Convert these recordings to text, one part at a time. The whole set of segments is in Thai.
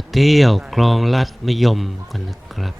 มาเที่ยวคลองลัดมยมกันนะครับ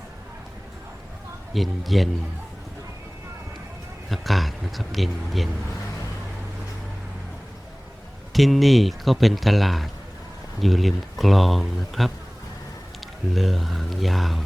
เย็นเย็นอากาศนะครับเย็นเย็นที่นี่ก็เป็นตลาดอยู่ริมคลองนะครับ เรือหางยาว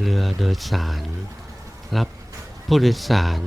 เรือโดยสาร รับผู้โดยสาร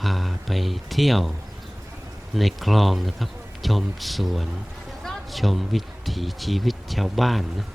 พาไปเที่ยวในคลองนะครับ ชมสวน ชมวิถีชีวิตชาวบ้านนะ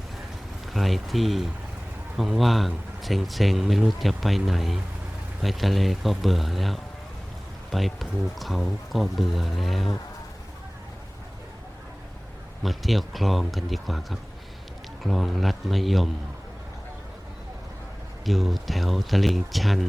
ใครที่ว่างๆเซ็งๆ ไม่รู้จะไปไหน ไปทะเลก็เบื่อแล้ว ไปภูเขาก็เบื่อแล้ว มาเที่ยวคลองกันดีกว่าครับ คลองลัดมะยม อยู่แถวตลิ่งชัน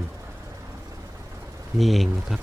นี่เองนะครับ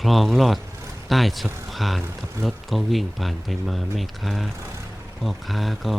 คลองลอดใต้สะพานกับรถก็วิ่งผ่านไปมาแม่ค้าพ่อค้าก็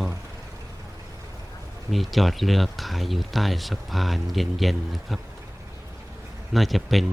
มีจอดเรือขายอยู่ใต้สะพานเย็นๆนะครับ น่าจะเป็น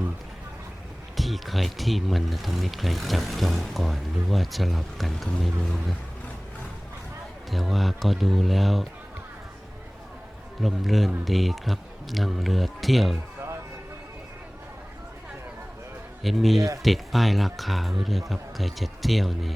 ที่ใครที่มันนะตรงนี้ใครจับจองก่อนหรือว่าสลับกันก็ไม่รู้นะ แต่ว่าก็ดูแล้วลมเรื่นดีครับนั่งเรือเที่ยว ห็นมีติดป้ายราคาไว้ด้วยครับใครจะเที่ยวนี่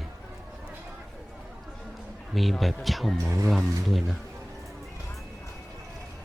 มีแบบเช่าเหมาลำด้วยนะ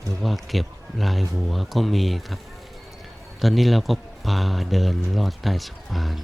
หรือว่าเก็บลายหัวก็มีครับ ตอนนี้เราก็พาเดินลอดใต้สะพาน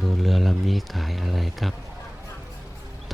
ดูเรือลำนี้ขายอะไรครับ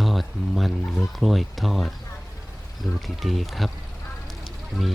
ทอดมันหรือกล้วยทอด ดูดีๆครับ มี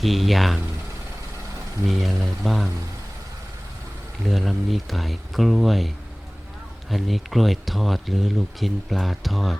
กี่อย่างมีอะไรบ้าง เรือลำนี้ขายกล้วย อันนี้กล้วยทอดหรือลูกชิ้นปลาทอด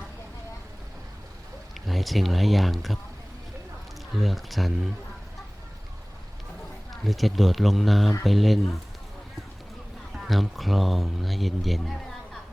หลายสิ่งหลายอย่างครับ เลือกสรรหรือจะโดดลงน้ำไปเล่น น้ำคลองนะเย็น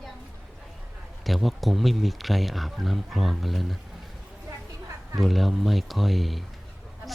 ๆ แต่ว่าคงไม่มีใครอาบน้ำคลองกันแล้วนะ ดูแล้วไม่ค่อย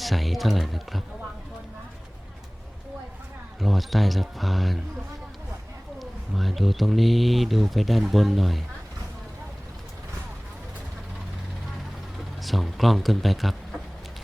ใสเท่าไหร่นะครับ ลอดใต้สะพาน มาดูตรงนี้ดูไปด้านบนหน่อยส่องกล้องขึ้นไปครับ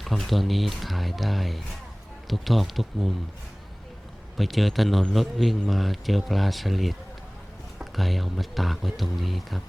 กล้องตัวนี้ถ่ายได้ ทุกทอกทุกมุม ไปเจอถนนรถวิ่งมาเจอปลาสลิดไก่เอามาตากไว้ตรงนี้ครับ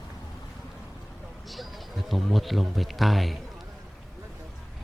แล้วก็มุดลงไปใต้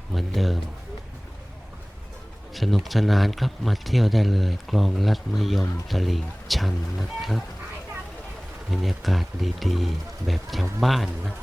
เหมือนเดิม สนุกสนานครับมาเที่ยวได้เลยคลองลัดมะยมตลิ่งชันนะครับบรรยากาศดีๆ แบบชาวบ้านนะ